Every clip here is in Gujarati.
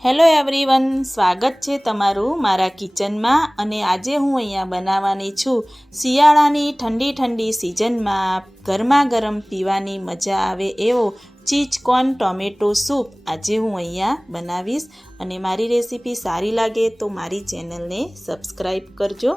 હેલો એવરીવન સ્વાગત છે તમારું મારા કિચનમાં અને આજે હું અહીંયા બનાવવાની છું શિયાળાની ઠંડી ઠંડી સિઝનમાં ગરમા ગરમ પીવાની મજા આવે એવો ચીજકોર્ન ટોમેટો સૂપ આજે હું અહીંયા બનાવીશ અને મારી રેસીપી સારી લાગે તો મારી ચેનલને સબસ્ક્રાઈબ કરજો.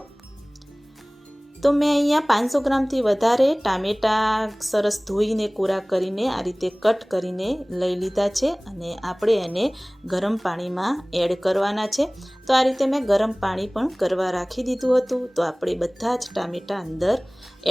તો મેં અહીંયા પાંચસો ગ્રામથી વધારે ટામેટાં સરસ ધોઈને કોરા કરીને આ રીતે કટ કરીને લઈ લીધા છે અને આપણે એને ગરમ પાણીમાં એડ કરવાના છે. તો આ રીતે મેં ગરમ પાણી પણ કરવા રાખી દીધું હતું. તો આપણે બધા જ ટામેટાં અંદર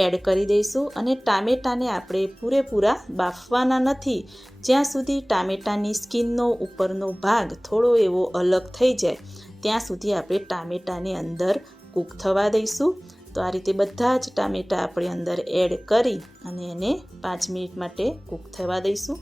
એડ કરી દઈશું અને ટામેટાને આપણે પૂરેપૂરા બાફવાના નથી. જ્યાં સુધી ટામેટાની સ્કિનનો ઉપરનો ભાગ થોડો એવો અલગ થઈ જાય, ત્યાં સુધી આપણે ટામેટાને અંદર કૂક થવા દઈશું. તો આ રીતે બધા જ ટામેટાં આપણે અંદર એડ કરી અને એને પાંચ મિનિટ માટે કૂક થવા દઈશું.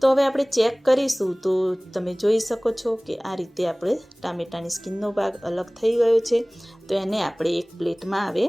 તો હવે આપણે ચેક કરીશું તો તમે જોઈ શકો છો કે આ રીતે આપણે ટામેટાની સ્કિનનો ભાગ અલગ થઈ ગયો છે. તો એને આપણે એક પ્લેટમાં હવે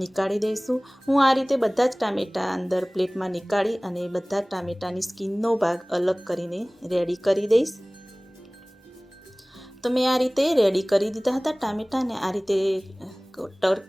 નીકાળી દઈશું. હું આ રીતે બધા જ ટામેટાં અંદર પ્લેટમાં નીકાળી અને બધા ટામેટાની સ્કિનનો ભાગ અલગ કરીને રેડી કરી દઈશ. તો મેં આ રીતે રેડી કરી દીધા હતા ટામેટાને. આ રીતે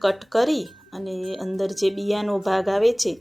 કટ કરી અને અંદર જે બિયાનો ભાગ આવે છે,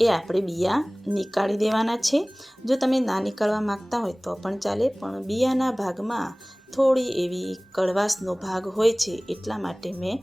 એ આપણે બિયા નીકાળી દેવાના છે. જો તમે ના નીકાળવા માગતા હોય તો પણ ચાલે, પણ બિયાના ભાગમાં થોડી એવી કડવાશનો ભાગ હોય છે, એટલા માટે મેં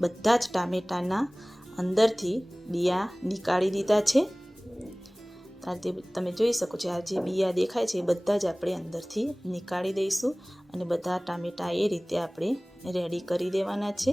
બધા જ ટામેટાના અંદરથી બિયા નીકાળી દીધા છે. રીતે તમે જોઈ શકો છો, આ જે બિયા દેખાય છે બધા જ આપણે અંદરથી નીકાળી દઈશું અને બધા ટામેટાં એ રીતે આપણે રેડી કરી દેવાના છે.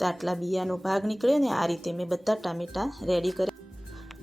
તો આટલા બિયાનો ભાગ નીકળ્યો ને, આ રીતે મેં બધા ટામેટાં રેડી કર્યા.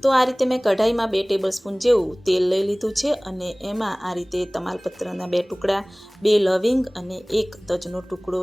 તો આ રીતે મેં કઢાઈમાં બે ટેબલ સ્પૂન જેવું તેલ લઈ લીધું છે અને એમાં આ રીતે તમાલપત્રના બે ટુકડા, બે લવિંગ અને એક તજનો ટુકડો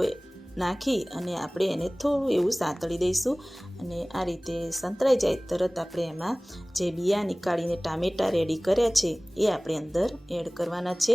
નાખી અને આપણે એને થોડું એવું સાંતળી દઈશું અને આ રીતે સંતળાઈ જાય તરત આપણે એમાં જે બિયા નીકાળીને ટામેટાં રેડી કર્યા છે એ આપણે અંદર એડ કરવાના છે.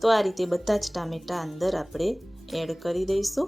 તો આ રીતે બધા જ ટામેટાં અંદર આપણે એડ કરી દઈશું.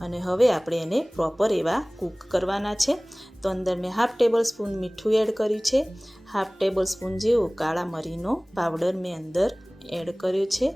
અને હવે આપણે એને પ્રોપર એવા કૂક કરવાના છે. તો અંદર મેં હાફ ટેબલ સ્પૂન મીઠું એડ કર્યું છે. હાફ ટેબલ સ્પૂન જેવો કાળા મરીનો પાવડર મેં અંદર એડ કર્યો છે.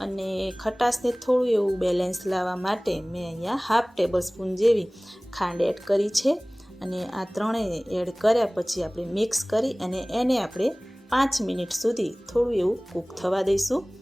અને ખટાશને થોડું એવું બેલેન્સ લાવવા માટે મેં અહીંયા હાફ ટેબલ સ્પૂન જેવી ખાંડ એડ કરી છે. અને આ ત્રણેય એડ કર્યા પછી આપણે મિક્સ કરી અને એને આપણે પાંચ મિનિટ સુધી થોડું એવું કૂક થવા દઈશું.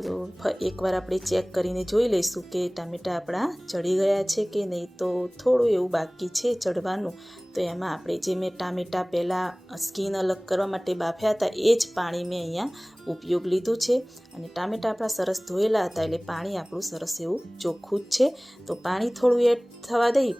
તો એકવાર આપણે ચેક કરીને જોઈ લઈશું કે ટામેટાં આપણા ચડી ગયા છે કે નહીં. તો થોડું એવું બાકી છે ચડવાનું. તો એમાં આપણે જે મેં ટામેટાં પહેલાં સ્કીન અલગ કરવા માટે બાફ્યા હતા, એ જ પાણી મેં અહીંયા ઉપયોગ લીધું છે. અને ટામેટાં આપણા સરસ ધોયેલા હતા, એટલે પાણી આપણું સરસ એવું ચોખ્ખું જ છે. તો પાણી થોડું એડ થવા દઈ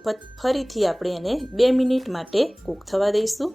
ફરીથી આપણે એને બે મિનિટ માટે કૂક થવા દઈશું.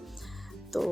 તો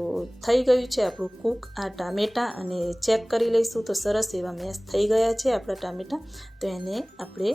થઈ ગયું છે આપણું કૂક. આ ટામેટાં અને ચેક કરી લઈશું તો સરસ એવા મેશ થઈ ગયા છે આપણા ટામેટાં. તો એને આપણે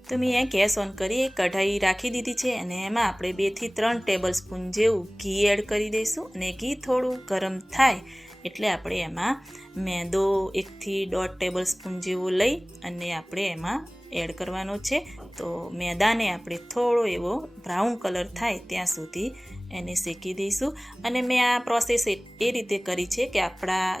તો મેં અહીંયા ગેસ ઓન કરી કઢાઈ રાખી દીધી છે અને એમાં આપણે બેથી ત્રણ ટેબલ સ્પૂન જેવું ઘી એડ કરી દઈશું અને ઘી થોડું ગરમ થાય એટલે આપણે એમાં મેંદો એકથી દોઢ ટેબલ સ્પૂન જેવું લઈ અને આપણે એમાં એડ કરવાનો છે. તો મેદાને આપણે થોડો એવો બ્રાઉન કલર થાય ત્યાં સુધી એને શેકી દઈશું. અને મેં આ પ્રોસેસ એ રીતે કરી છે કે આપણા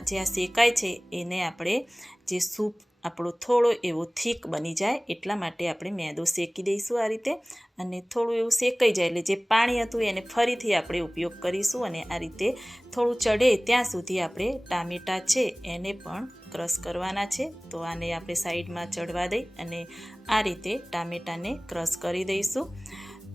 જે આ શેકાય છે, એને આપણે જે સૂપ આપણો થોડો એવો થીક બની જાય, એટલા માટે આપણે મેદો શેકી દઈશું આ રીતે. અને થોડું એવું શેકાઈ જાય એટલે જે પાણી હતું એને ફરીથી આપણે ઉપયોગ કરીશું અને આ રીતે થોડું ચડે ત્યાં સુધી આપણે ટામેટાં છે એને પણ ક્રશ કરવાના છે. તો આને આપણે સાઈડમાં ચડવા દઈ અને આ રીતે ટામેટાને ક્રશ કરી દઈશું.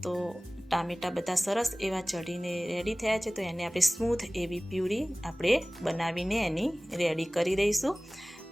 તો ટામેટાં બધા સરસ એવા ચડીને રેડી થયા છે, તો એને આપણે સ્મૂથ એવી પ્યુરી આપણે બનાવીને એની રેડી કરી દઈશું.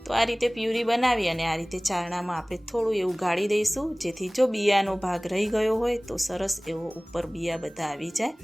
તો આ રીતે પ્યુરી બનાવી અને આ રીતે ચારણામાં આપણે થોડું એવું ગાળી દઈશું, જેથી જો બિયાનો ભાગ રહી ગયો હોય તો સરસ એવો ઉપર બિયા બધા આવી જાય.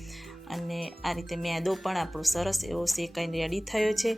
અને આ રીતે મેદો પણ આપણો સરસ એવો શેકાઈને રેડી થયો છે.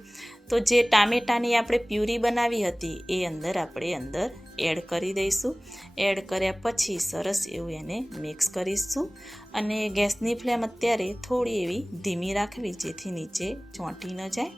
તો જે ટામેટાની આપણે પ્યુરી બનાવી હતી, એ અંદર આપણે અંદર એડ કરી દઈશું. એડ કર્યા પછી સરસ એવું એને મિક્સ કરીશું. અને ગેસની ફ્લેમ અત્યારે થોડી એવી ધીમી રાખવી જેથી નીચે ચોંટી ન જાય.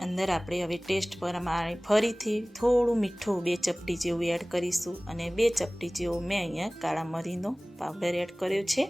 અંદર આપણે હવે ટેસ્ટ પ્રમાણે ફરીથી થોડું મીઠું બે ચપટી જેવું એડ કરીશું. અને બે ચપટી જેવું મેં અહીંયા કાળા મરીનો પાવડર એડ કર્યો છે.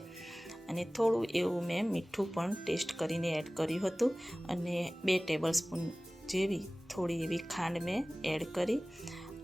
અને થોડું એવું મેં મીઠું પણ ટેસ્ટ કરીને એડ કર્યું હતું. અને બે ટેબલ સ્પૂન જેવી થોડી એવી ખાંડ મેં એડ કરી.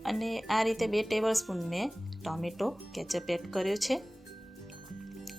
અને આ રીતે બે ટેબલ સ્પૂન મેં ટોમેટો, કેચઅપ એડ કર્યો છે.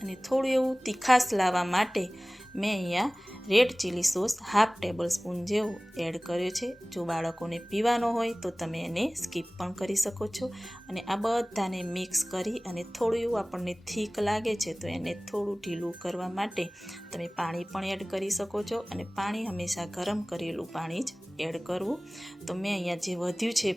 અને થોડું એવું તીખાશ લાવવા માટે મેં અહીંયા red chilli sauce half tablespoon જેવું એડ કર્યો છે. જો બાળકોને પીવાનો હોય તો તમે એને સ્કીપ પણ કરી શકો છો. અને આ બધાને મિક્સ કરી અને થોડું એવું આપણને થીક લાગે છે તો એને થોડું ઢીલું કરવા માટે તમે પાણી પણ એડ કરી શકો છો અને પાણી હંમેશા ગરમ કરેલું પાણી જ એડ કરવું. તો મેં અહીંયા જે વધ્યું છે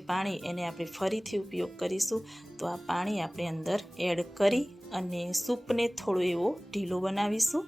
પાણી એને આપણે ફરીથી ઉપયોગ કરીશું. તો આ પાણી આપણે અંદર એડ કરી અને સૂપને થોડો એવો ઢીલો બનાવીશું.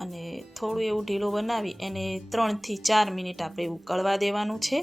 અને થોડું એવું ઢીલો બનાવી એને ત્રણથી ચાર મિનિટ આપણે ઉકળવા દેવાનું છે.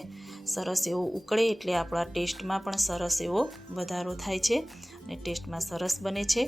સરસ એવો ઉકળે એટલે આપણા ટેસ્ટમાં પણ સરસ એવો વધારો થાય છે અને ટેસ્ટમાં સરસ બને છે.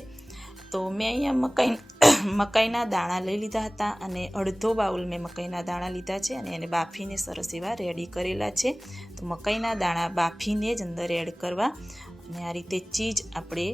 તો મેં અહીંયા મકાઈ મકાઈના દાણા લઈ લીધા હતા અને અડધો બાઉલ મેં મકાઈના દાણા લીધા છે અને એને બાફીને સરસ એવા રેડી કરેલા છે. તો મકાઈના દાણા બાફીને જ અંદર એડ કરવા અને આ રીતે ચીજ આપણે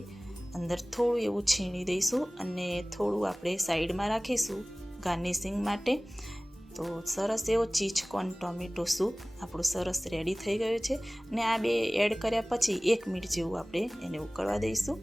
અંદર થોડું એવું છીણી દઈશું અને થોડું આપણે સાઈડમાં રાખીશું. ગાર્નિશિંગ માટે. તો સરસ એવો ચીચકોન ટોમેટો સૂપ આપણું સરસ રેડી થઈ ગયું છે. અને આ બે એડ કર્યા પછી એક મિનિટ જેવું આપણે એને ઉકળવા દઈશું.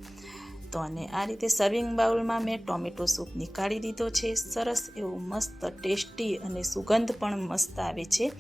તો અને આ રીતે સર્વિંગ બાઉલમાં મેં ટોમેટો સૂપ નીકાળી દીધો છે. સરસ એવું મસ્ત ટેસ્ટી અને સુગંધ પણ મસ્ત આવે છે.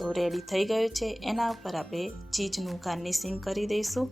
તો રેડી થઈ ગયું છે. એના ઉપર આપણે ચીઝનું ગાર્નિશિંગ કરી દઈશું.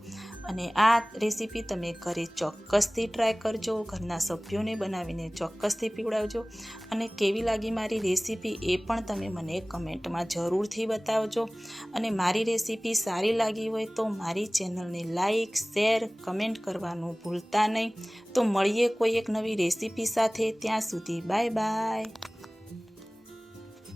અને આ રેસીપી તમે ઘરે ચોક્કસથી ટ્રાય કરજો. ઘરના સભ્યોને બનાવીને ચોક્કસથી પીવડાવજો. અને કેવી લાગી મારી રેસીપી એ પણ તમે મને કમેન્ટમાં જરૂરથી બતાવજો. અને મારી રેસીપી સારી લાગી હોય તો મારી ચેનલને લાઈક શેર કમેન્ટ કરવાનું ભૂલતા નહીં. તો મળીએ કોઈ એક નવી રેસીપી સાથે. ત્યાં સુધી બાય બાય